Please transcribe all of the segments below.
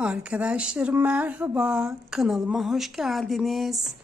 Arkadaşlarım merhaba. Kanalıma hoş geldiniz.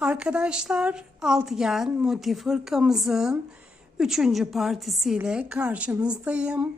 Arkadaşlar altıgen motif hırkamızın 3. partisiyle karşınızdayım.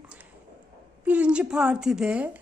Birinci partide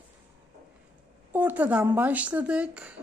ortadan başladık.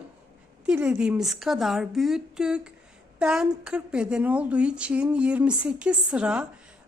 Dilediğimiz kadar büyüttük. Ben 40 beden olduğu için 28 sıra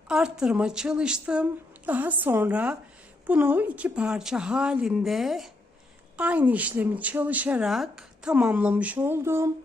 arttırma çalıştım. Daha sonra bunu iki parça halinde aynı işlemi çalışarak tamamlamış oldum.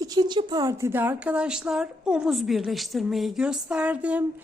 İkinci partide arkadaşlar omuz birleştirmeyi gösterdim.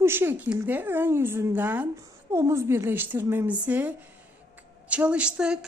Bu şekilde ön yüzünden omuz birleştirmemizi çalıştık.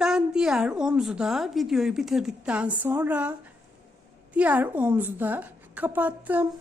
Ben diğer omzu da videoyu bitirdikten sonra diğer omzu da kapattım.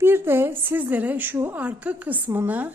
Bir de sizlere şu arka kısmını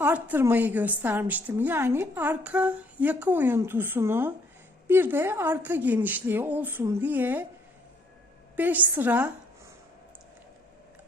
arttırmayı göstermiştim. Yani arka yaka oyuntusunu bir de arka genişliği olsun diye 5 sıra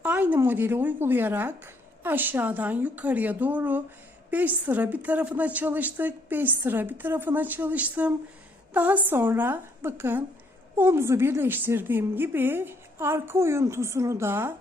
aynı modeli uygulayarak aşağıdan yukarıya doğru 5 sıra bir tarafına çalıştık. 5 sıra bir tarafına çalıştım. Daha sonra bakın omzu birleştirdiğim gibi arka oyuntusunu da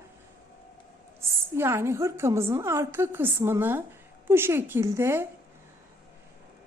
yani hırkamızın arka kısmını bu şekilde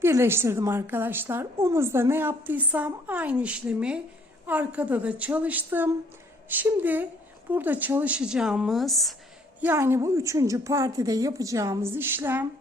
birleştirdim arkadaşlar. Omuzda ne yaptıysam aynı işlemi arkada da çalıştım. Şimdi burada çalışacağımız yani bu üçüncü partide yapacağımız işlem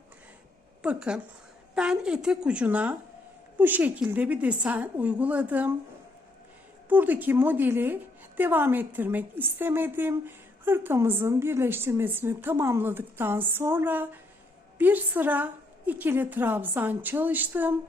bakın ben etek ucuna bu şekilde bir desen uyguladım. Buradaki modeli devam ettirmek istemedim. Hırkamızın birleştirmesini tamamladıktan sonra bir sıra ikili trabzan çalıştım.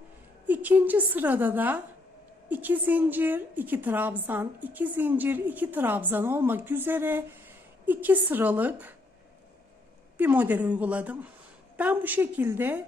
İkinci sırada da iki zincir, iki trabzan, iki zincir, iki trabzan olmak üzere iki sıralık bir model uyguladım. Ben bu şekilde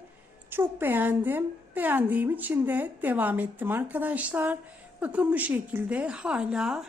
çok beğendim. Beğendiğim için de devam ettim arkadaşlar. Bakın bu şekilde hala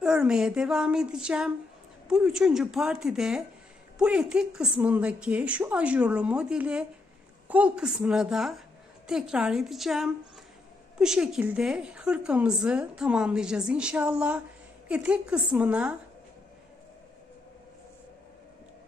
örmeye devam edeceğim. Bu üçüncü partide bu etek kısmındaki şu ajurlu modeli kol kısmına da tekrar edeceğim. Bu şekilde hırkamızı tamamlayacağız inşallah. Etek kısmına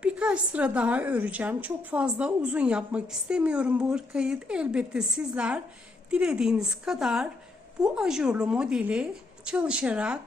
birkaç sıra daha öreceğim. Çok fazla uzun yapmak istemiyorum bu hırkayı. Elbette sizler dilediğiniz kadar bu ajurlu modeli çalışarak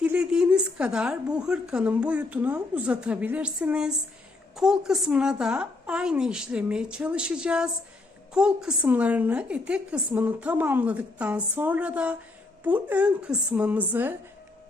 dilediğiniz kadar bu hırkanın boyutunu uzatabilirsiniz. Kol kısmına da aynı işlemi çalışacağız. Kol kısımlarını, etek kısmını tamamladıktan sonra da bu ön kısmımızı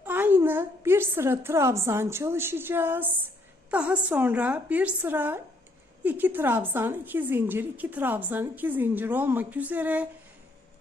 aynı bir sıra trabzan çalışacağız. Daha sonra bir sıra iki trabzan, iki zincir, iki trabzan, iki zincir olmak üzere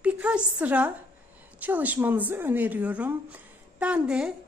birkaç sıra çalışmanızı öneriyorum. Ben de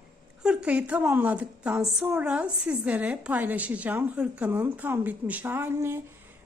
hırkayı tamamladıktan sonra sizlere paylaşacağım hırkanın tam bitmiş halini.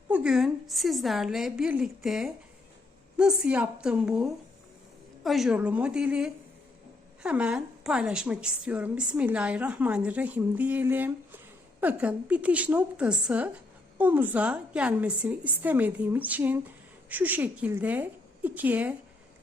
Bugün sizlerle birlikte nasıl yaptım bu ajurlu modeli hemen paylaşmak istiyorum. Bismillahirrahmanirrahim diyelim. Bakın bitiş noktası omuza gelmesini istemediğim için şu şekilde ikiye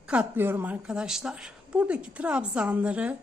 katlıyorum arkadaşlar. Buradaki trabzanları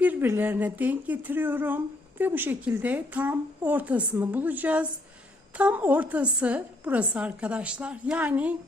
birbirlerine denk getiriyorum ve bu şekilde tam ortasını bulacağız. Tam ortası burası arkadaşlar. Yani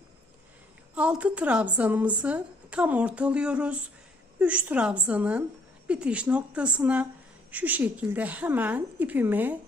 6 trabzanımızı tam ortalıyoruz. 3 trabzanın bitiş noktasına şu şekilde hemen ipimi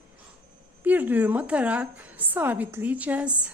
bir düğüm atarak sabitleyeceğiz.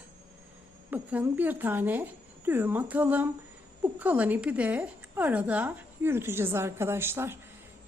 Bakın bir tane düğüm atalım. Bu kalan ipi de arada yürüteceğiz arkadaşlar.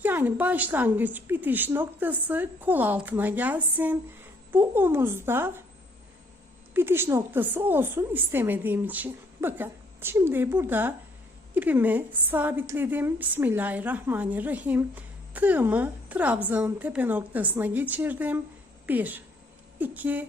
Yani başlangıç bitiş noktası kol altına gelsin. Bu omuzda bitiş noktası olsun istemediğim için. Bakın şimdi burada ipimi sabitledim. Bismillahirrahmanirrahim. Tığımı trabzanın tepe noktasına geçirdim. 1, 2,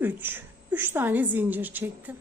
3. 3 tane zincir çektim.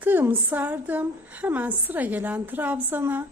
Tığımı sardım. Hemen sıra gelen trabzana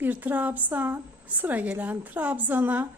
bir trabzan, sıra gelen trabzana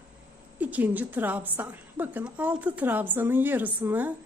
ikinci trabzan. Bakın 6 trabzanın yarısını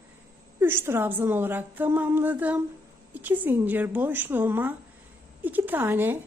3 trabzan olarak tamamladım. 2 zincir boşluğuma 2 tane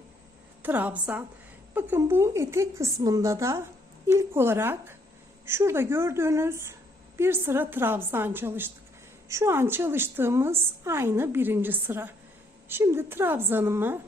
trabzan. Bakın bu etek kısmında da ilk olarak şurada gördüğünüz bir sıra trabzan çalıştık. Şu an çalıştığımız aynı birinci sıra. Şimdi trabzanımı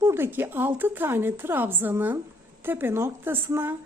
buradaki 6 tane trabzanın tepe noktasına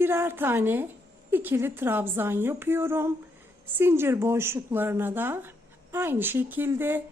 birer tane ikili trabzan yapıyorum. Zincir boşluklarına da aynı şekilde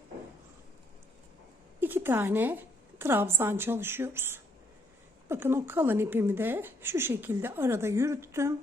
iki tane trabzan çalışıyoruz. Bakın o kalan ipimi de şu şekilde arada yürüttüm.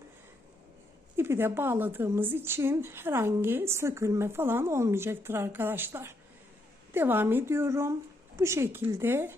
İpi de bağladığımız için herhangi sökülme falan olmayacaktır arkadaşlar. Devam ediyorum. Bu şekilde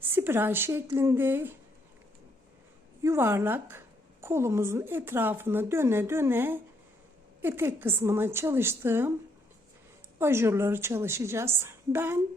spiral şeklinde yuvarlak kolumuzun etrafına döne döne etek kısmına çalıştığım bajurları çalışacağız. Ben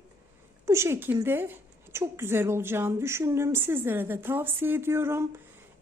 bu şekilde çok güzel olacağını düşündüm. Sizlere de tavsiye ediyorum.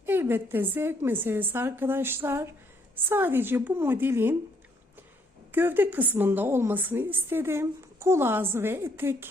Elbette zevk meselesi arkadaşlar. Sadece bu modelin gövde kısmında olmasını istedim. Kol ağzı ve etek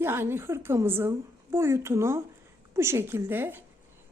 yani hırkamızın boyutunu bu şekilde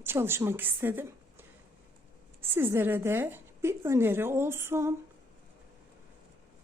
çalışmak istedim. Sizlere de bir öneri olsun.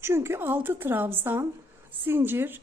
Çünkü altı trabzan zincir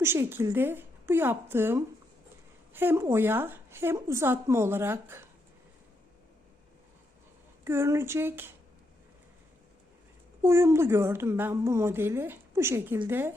bu şekilde bu yaptığım hem oya hem uzatma olarak görünecek. Uyumlu gördüm ben bu modeli. Bu şekilde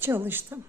çalıştım.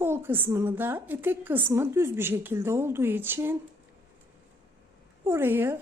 Kol kısmını da etek kısmı düz bir şekilde olduğu için orayı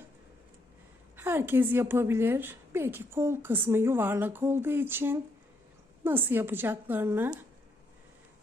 herkes yapabilir. Belki kol kısmı yuvarlak olduğu için nasıl yapacaklarını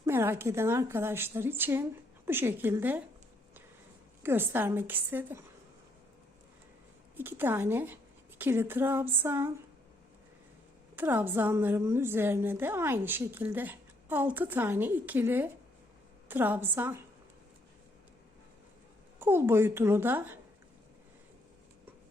merak eden arkadaşlar için bu şekilde göstermek istedim. İki tane ikili trabzan trabzanlarımın üzerine de aynı şekilde 6 tane ikili trabzan kol boyutunu da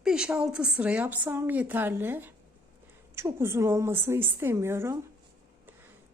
5-6 sıra yapsam yeterli. Çok uzun olmasını istemiyorum.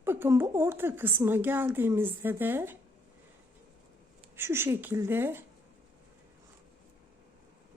Bakın bu orta kısma geldiğimizde de şu şekilde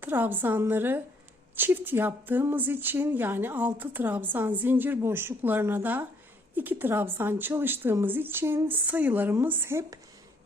trabzanları çift yaptığımız için yani 6 trabzan zincir boşluklarına da 2 trabzan çalıştığımız için sayılarımız hep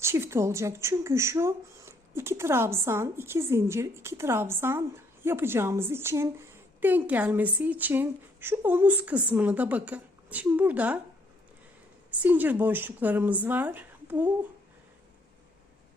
çift olacak. Çünkü şu 2 trabzan, 2 zincir, 2 trabzan yapacağımız için denk gelmesi için şu omuz kısmını da bakın. Şimdi burada zincir boşluklarımız var. Bu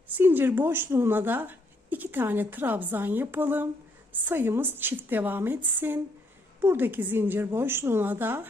zincir boşluğuna da iki tane trabzan yapalım. Sayımız çift devam etsin. Buradaki zincir boşluğuna da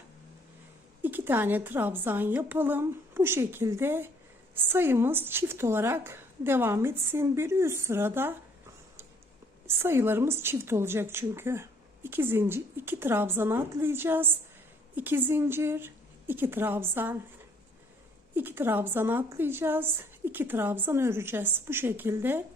iki tane trabzan yapalım. Bu şekilde sayımız çift olarak devam etsin. Bir üst sırada sayılarımız çift olacak çünkü. iki zincir, iki trabzan atlayacağız. iki zincir, iki trabzan. iki trabzan atlayacağız. iki trabzan öreceğiz. Bu şekilde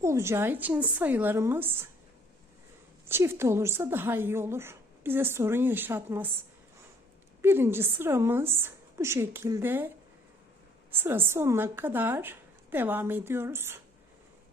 olacağı için sayılarımız çift olursa daha iyi olur. Bize sorun yaşatmaz. Birinci sıramız bu şekilde sıra sonuna kadar devam ediyoruz.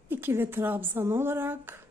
İkili trabzan olarak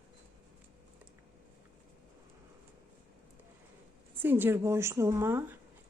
zincir boşluğuma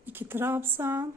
iki trabzan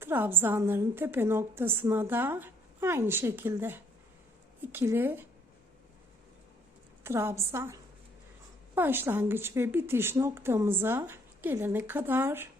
trabzanların tepe noktasına da aynı şekilde ikili trabzan başlangıç ve bitiş noktamıza gelene kadar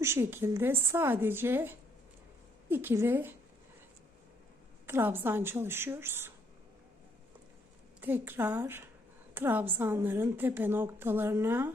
bu şekilde sadece ikili trabzan çalışıyoruz. Tekrar trabzanların tepe noktalarına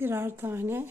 birer tane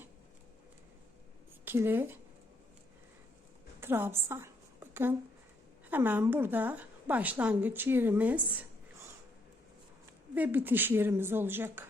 ikili trabzan. Bakın hemen burada başlangıç yerimiz ve bitiş yerimiz olacak.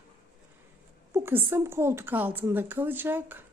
Bu kısım koltuk altında kalacak.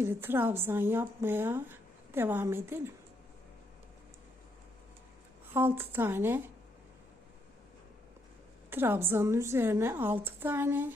İkili trabzan yapmaya devam edelim. 6 tane trabzanın üzerine 6 tane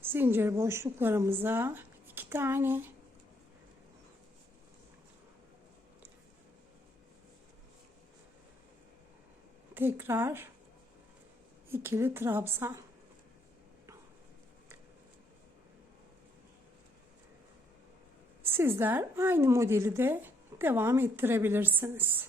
zincir boşluklarımıza iki tane tekrar ikili trabzan sizler aynı modeli de devam ettirebilirsiniz.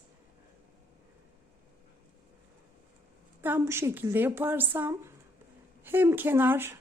Ben bu şekilde yaparsam hem kenar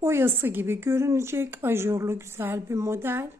oyası gibi görünecek ajurlu güzel bir model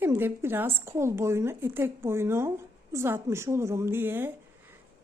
hem de biraz kol boyunu etek boyunu uzatmış olurum diye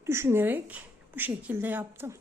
düşünerek bu şekilde yaptım.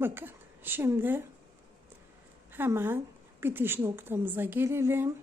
Bakın şimdi hemen bitiş noktamıza gelelim.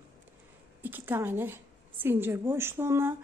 İki tane zincir boşluğuna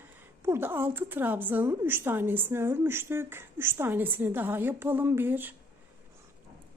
burada altı trabzanın üç tanesini örmüştük. Üç tanesini daha yapalım. Bir,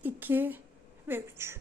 iki ve üç.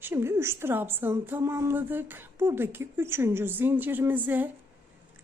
Şimdi üç trabzanı tamamladık. Buradaki üçüncü zincirimize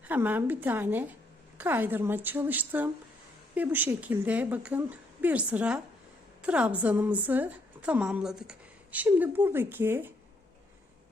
hemen bir tane kaydırma çalıştım. Ve bu şekilde bakın bir sıra trabzanımızı tamamladık. Şimdi buradaki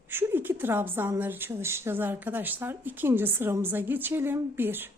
şu iki trabzanları çalışacağız arkadaşlar. İkinci sıramıza geçelim. 1,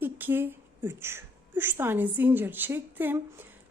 2, 3. 3 tane zincir çektim.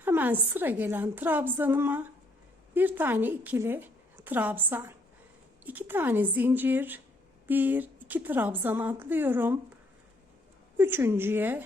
Hemen sıra gelen trabzanıma bir tane ikili trabzan. 2 tane zincir. 1, 2 trabzan atlıyorum. Üçüncüye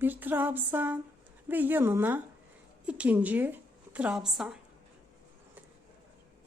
bir trabzan ve yanına ikinci trabzan.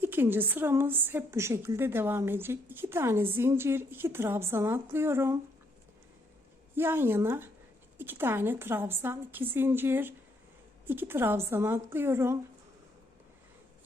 İkinci sıramız hep bu şekilde devam edecek. İki tane zincir, iki trabzan atlıyorum. Yan yana iki tane trabzan, iki zincir, iki trabzan atlıyorum.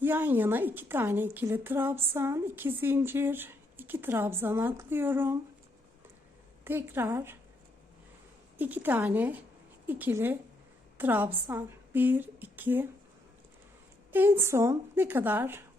Yan yana iki tane ikili trabzan, iki zincir, iki trabzan atlıyorum. Tekrar iki tane ikili trabzan. Bir, iki. En son ne kadar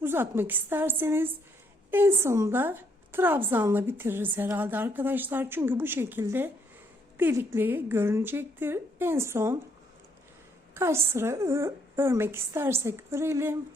uzatmak isterseniz en sonunda trabzanla bitiririz herhalde arkadaşlar. Çünkü bu şekilde delikliği görünecektir. En son kaç sıra örmek istersek örelim.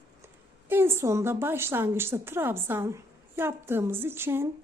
En sonunda başlangıçta trabzan yaptığımız için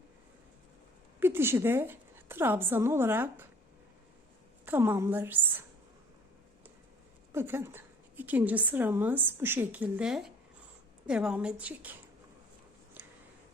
bitişi de trabzan olarak tamamlarız. Bakın ikinci sıramız bu şekilde devam edecek.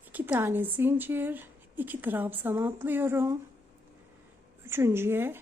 İki tane zincir, iki trabzan atlıyorum. Üçüncüye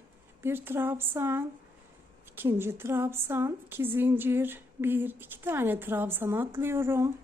bir trabzan, ikinci trabzan, iki zincir, bir, iki tane trabzan atlıyorum.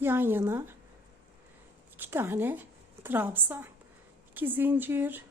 Yan yana iki tane trabzan, iki zincir,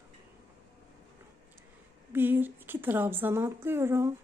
bir, iki trabzan atlıyorum.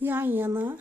Yan yana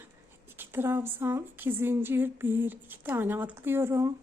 iki trabzan, iki zincir, bir, iki tane atlıyorum.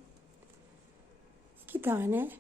iki tane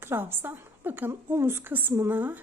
trabzan. Bakın omuz kısmına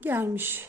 gelmiş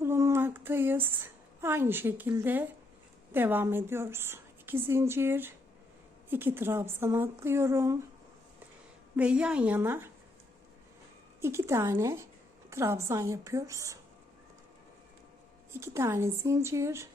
bulunmaktayız. Aynı şekilde devam ediyoruz. İki zincir, iki trabzan atlıyorum ve yan yana iki tane trabzan yapıyoruz. 2 tane zincir,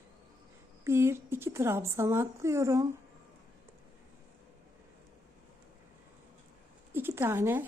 bir iki trabzan atlıyorum. 2 tane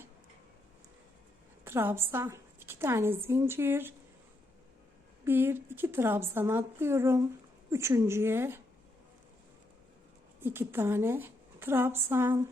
trabzan, 2 tane zincir, bir iki trabzan atlıyorum. Üçüncüye iki tane trabzan,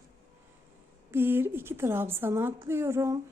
bir iki trabzan atlıyorum.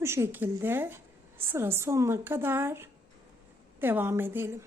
Bu şekilde sıra sonuna kadar devam edelim.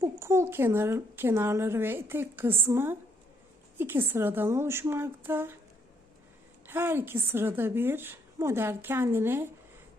Bu kol kenar, kenarları ve etek kısmı iki sıradan oluşmakta. Her iki sırada bir model kendine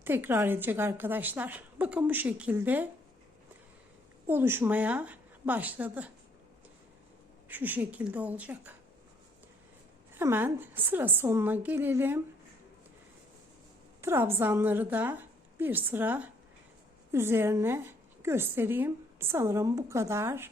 tekrar edecek arkadaşlar. Bakın bu şekilde oluşmaya başladı. Şu şekilde olacak. Hemen sıra sonuna gelelim. Trabzanları da bir sıra üzerine göstereyim. Sanırım bu kadar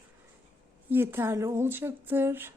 yeterli olacaktır.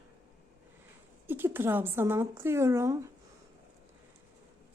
İki trabzan atlıyorum.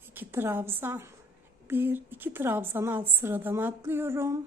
İki trabzan. Bir, iki trabzan alt sıradan atlıyorum.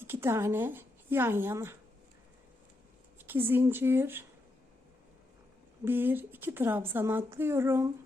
iki tane yan yana. iki zincir. Bir, iki trabzan atlıyorum.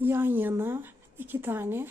Yan yana iki tane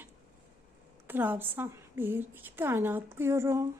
trabzan. Bir, iki tane atlıyorum.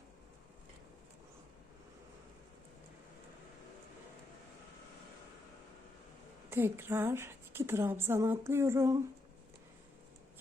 Tekrar iki trabzan atlıyorum.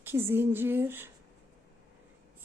iki zincir.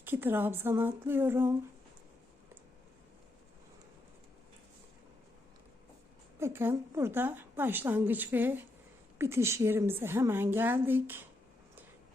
iki trabzan atlıyorum. Bakın burada başlangıç ve bitiş yerimize hemen geldik.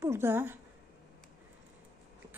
Burada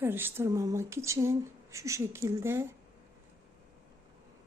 karıştırmamak için şu şekilde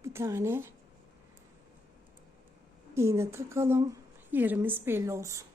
bir tane iğne takalım. Yerimiz belli olsun.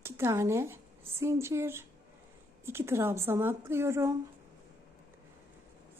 İki tane zincir, iki trabzan atlıyorum.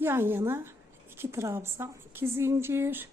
Yan yana iki trabzan, iki zincir,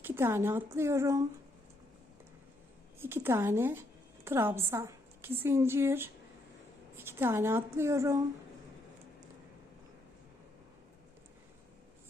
iki tane atlıyorum. iki tane trabzan, iki zincir, iki tane atlıyorum.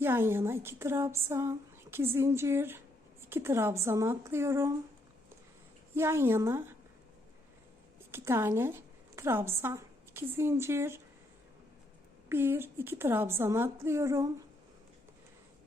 Yan yana iki trabzan, iki zincir, iki trabzan atlıyorum. Yan yana iki tane trabzan, iki zincir, bir iki trabzan atlıyorum.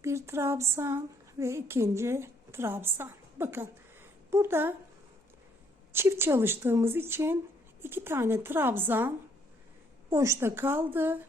Bir trabzan ve ikinci trabzan. Bakın burada çift çalıştığımız için iki tane trabzan boşta kaldı.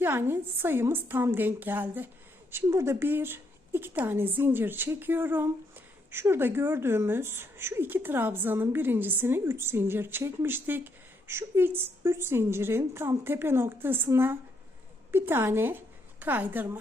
Yani sayımız tam denk geldi. Şimdi burada bir iki tane zincir çekiyorum. Şurada gördüğümüz şu iki trabzanın birincisini 3 zincir çekmiştik. Şu 3 zincirin tam tepe noktasına bir tane kaydırma.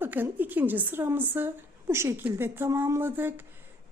Bakın ikinci sıramızı bu şekilde tamamladık.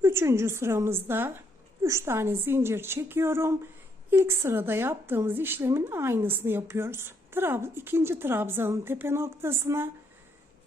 Üçüncü sıramızda 3 tane zincir çekiyorum. İlk sırada yaptığımız işlemin aynısını yapıyoruz. Trab ikinci trabzanın tepe noktasına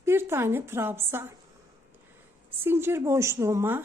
bir tane trabzan zincir boşluğuma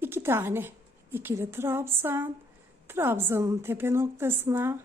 iki tane ikili trabzan trabzanın tepe noktasına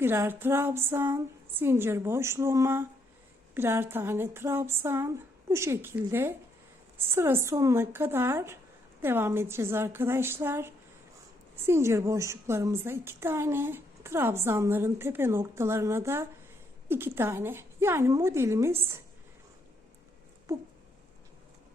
birer trabzan zincir boşluğuma birer tane trabzan bu şekilde sıra sonuna kadar devam edeceğiz arkadaşlar zincir boşluklarımızda iki tane trabzanların tepe noktalarına da iki tane yani modelimiz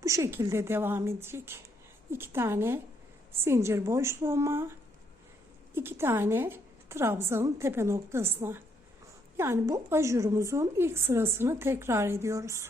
bu şekilde devam edecek. İki tane zincir boşluğuma, iki tane trabzanın tepe noktasına. Yani bu ajurumuzun ilk sırasını tekrar ediyoruz.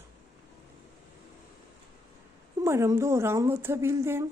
Umarım doğru anlatabildim.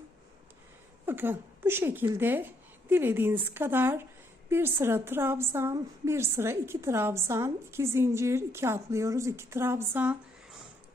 Bakın bu şekilde dilediğiniz kadar bir sıra trabzan, bir sıra iki trabzan, iki zincir, iki atlıyoruz, iki trabzan,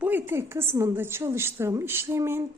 bu etek kısmında çalıştığım işlemin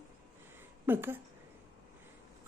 bakın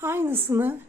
aynısını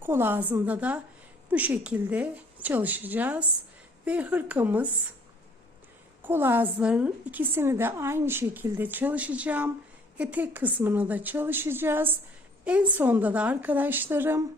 kol ağzında da bu şekilde çalışacağız. Ve hırkamız kol ağızlarının ikisini de aynı şekilde çalışacağım. Etek kısmını da çalışacağız. En sonda da arkadaşlarım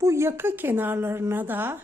bu yaka kenarlarına da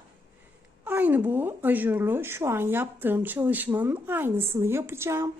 aynı bu ajurlu şu an yaptığım çalışmanın aynısını yapacağım.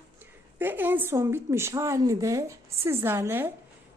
Ve en son bitmiş halini de sizlerle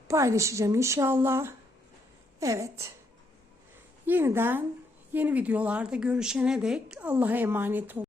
paylaşacağım inşallah. Evet. Yeniden yeni videolarda görüşene dek Allah'a emanet olun.